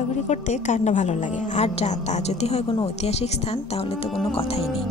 ঘোরাঘুরি করতে কার না ভালো লাগে। আর যা, তা যদি হয় কোনো ঐতিহাসিক স্থান, তাহলে তো কোনো কথাই নেই।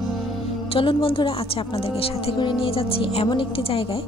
চলুন বন্ধুরা আজকে আপনাদেরকে সাথে করে নিয়ে যাচ্ছি এমন একটি জায়গায়,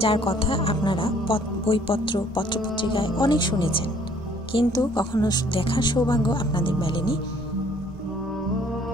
যার কথা আপনারা বইপত্র, পত্রপত্রিকায় অনেক শুনেছেন। কিন্তু কখনো দেখার সৌভাগ্য আপনাদের মেলেনি।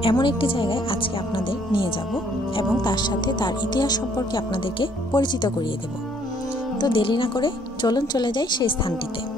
এমন একটি জায়গায় আজকে আপনাদের নিয়ে যাব এবং তার সাথে তার ইতিহাস সম্পর্কে আপনাদেরকে পরিচিত করিয়ে দেব। তো দেরি না করে চলুন চলে যাই সেই স্থানটিতে।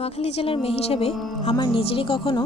নোয়াখালী জেলার মেয়ে হিসেবে আমার নিজেরই কখনো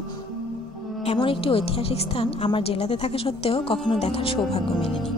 এমন একটি ঐতিহাসিক স্থান আমার জেলাতে থাকা সত্ত্বেও কখনো দেখার সৌভাগ্য মেলেনি।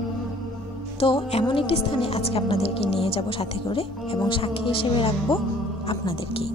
তো এমন একটি স্থানে আজকে আপনাদেরকে নিয়ে যাব সাথে করে এবং সাক্ষী হিসেবে রাখব আপনাদেরকেই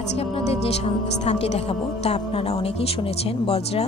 আজকে আপনাদের যে স্থানটি দেখাবো তা আপনারা অনেকেই শুনেছেন, বজরা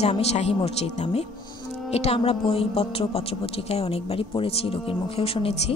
জামে শাহী মসজিদ নামে। এটা আমরা বইপত্র, পত্রপত্রিকায় অনেকবারই পড়েছি, লোকের মুখেও শুনেছি।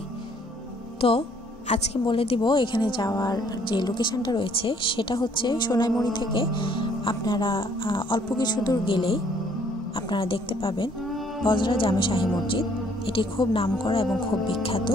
তো আজকে বলে দিব এখানে যাওয়ার যে লোকেশনটা রয়েছে, সেটা হচ্ছে সোনাইমুড়ি থেকে আপনারা অল্প কিছু দূর গেলেই আপনারা দেখতে পাবেন বজরা জামে শাহী মসজিদ। এটি খুব নাম করা এবং খুব বিখ্যাত।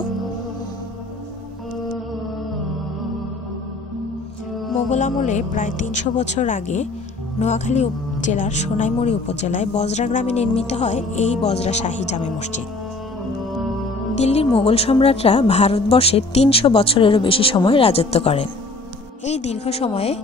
মোগল আমলে প্রায় তিনশো বছর আগে নোয়াখালী জেলার সোনাইমুড়ি উপজেলায় বজরা গ্রামে নির্মিত হয় এই বজরা শাহী জামে মসজিদ। দিল্লির মোগল সম্রাটরা ভারতবর্ষে তিনশো বছরেরও বেশি সময় রাজত্ব করেন। এই দীর্ঘ সময়ে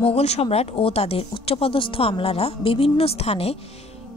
মোগল সম্রাট ও তাদের উচ্চপদস্থ আমলারা বিভিন্ন স্থানে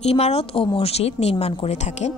ইমারত ও মসজিদ নির্মাণ করে থাকেন।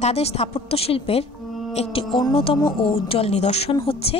তাদের স্থাপত্য শিল্পের একটি অন্যতম ও উজ্জ্বল নিদর্শন হচ্ছে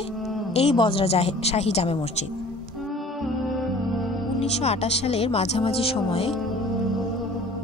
এই বজরা শাহী জামে মসজিদ। উনিশশো আটাশ সালের মাঝামাঝি সময়ে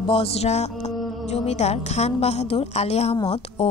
বজরা জমিদার খান বাহাদুর আলী আহমদ ও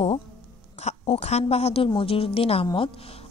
ও খান বাহাদুর মজিরুদ্দিন আহমদ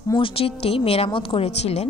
মসজিদটি মেরামত করেছিলেন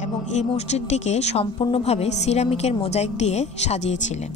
এবং এই মসজিদটিকে সম্পূর্ণভাবে সিরামিকের মোজাইক দিয়ে সাজিয়েছিলেন।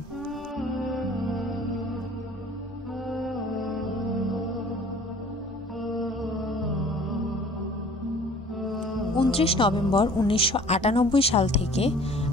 উনত্রিশ নভেম্বর উনিশশো আটানব্বই সাল থেকে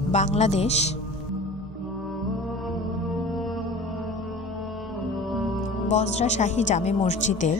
বাংলাদেশ বজরা শাহী জামে মসজিদের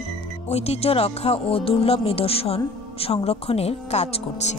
ঐতিহ্য রক্ষা ও দুর্লভ নিদর্শন সংরক্ষণের কাজ করছে।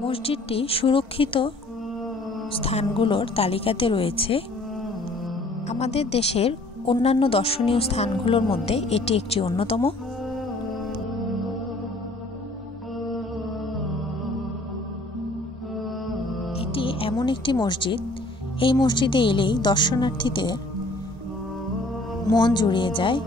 মসজিদটি সুরক্ষিত স্থানগুলোর তালিকাতে রয়েছে আমাদের দেশের অন্যান্য দর্শনীয় স্থানগুলোর মধ্যে এটি একটি অন্যতম। এটি এমন একটি মসজিদ। এই মসজিদে এলেই দর্শনার্থীদের মন জুড়িয়ে যায়।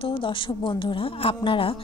তো দর্শক বন্ধুরা, আপনারা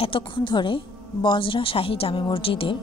এতক্ষণ ধরে বজরা শাহী জামে মসজিদের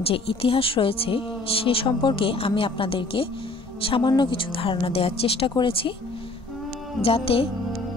যে ইতিহাস রয়েছে, সে সম্পর্কে আমি আপনাদেরকে সামান্য কিছু ধারণা দেওয়ার চেষ্টা করেছি, যাতে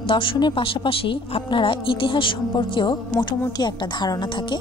দর্শনের পাশাপাশি আপনারা ইতিহাস সম্পর্কেও মোটামুটি একটা ধারণা থাকে।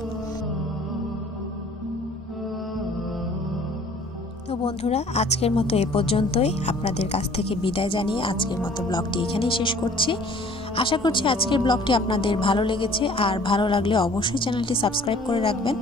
তো বন্ধুরা, আজকের মতো এ পর্যন্তই। আপনাদের কাছ থেকে বিদায় জানিয়ে আজকের মতো ব্লগটি এখানেই শেষ করছি। আশা করছি আজকের ব্লগটি আপনাদের ভালো লেগেছে, আর ভালো লাগলে অবশ্যই চ্যানেলটি সাবস্ক্রাইব করে রাখবেন।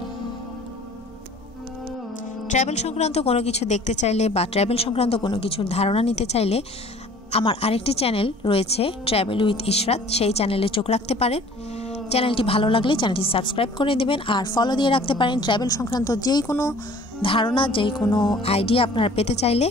ট্রাভেল সংক্রান্ত কোনো কিছু দেখতে চাইলে বা ট্রাভেল সংক্রান্ত কোনো কিছুর ধারণা নিতে চাইলে আমার আরেকটি চ্যানেল রয়েছে ট্রাভেল উইথ ইশরাত। সেই চ্যানেলে চোখ রাখতে পারেন। চ্যানেলটি ভালো লাগলে চ্যানেলটি সাবস্ক্রাইব করে দেবেন আর ফলো দিয়ে রাখতে পারেন ট্রাভেল সংক্রান্ত যেই কোনো ধারণা যেই কোনো আইডিয়া আপনারা পেতে চাইলে।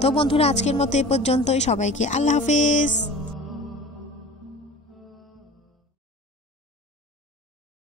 তো বন্ধুরা, আজকের মতো এ পর্যন্তই। সবাইকে আল্লাহ হাফেজ।